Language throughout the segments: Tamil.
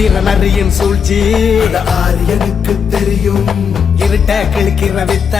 ஆடுகிற நரியின் சூழ்ச்சி. ஆரியனுக்கு தெரியும். இருட்ட கிழக்கிற வித்த.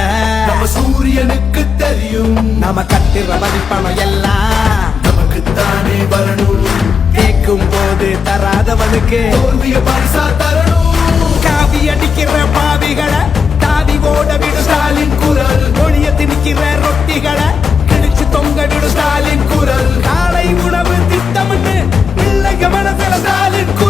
நம்ம சூரியனுக்கு தெரியும். நம்ம கட்டுற மதிப்பணம் எல்லாம் நமக்கு தானே வரணும். கேட்கும் போது தராதவனுக்கு பரிசா தரணும்.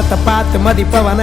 உலகத்தை பார்த்து மதிப்பவன.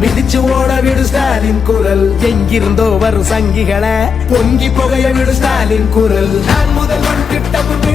மிதிச்சு ஓட விடு ஸ்டாலின் குரல். எங்கிருந்தோ வரும் சங்கிகளை. பொங்கி புகைய விடு ஸ்டாலின் குரல். நான் முதல்வன் திட்டமுன்னு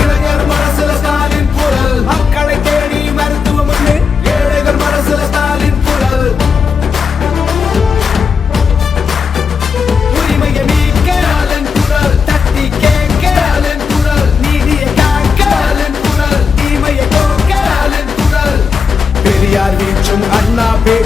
இளைஞர் மனசுல ஸ்டாலின் குரல். மக்களை தேடி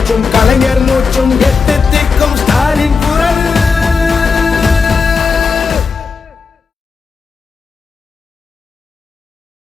மற்றும் கலைஞர்